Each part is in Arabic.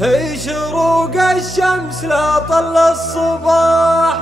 هي شروق الشمس لا طل الصباح.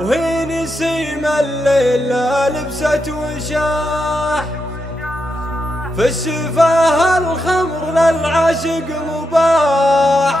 وهي نسيم الليل لا لبست وشاح. في الشفاه الخمر للعاشق مباح.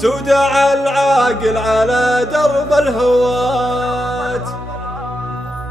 تودع العاقل على درب الهوات.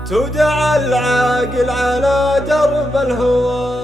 تودع العاقل على درب الهوات.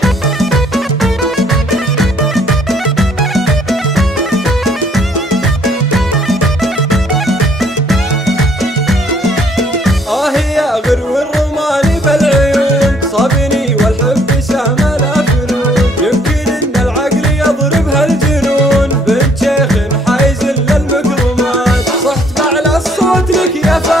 Never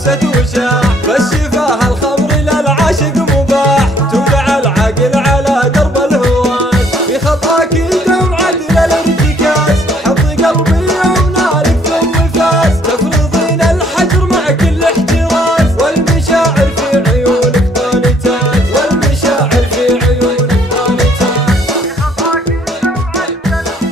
set to a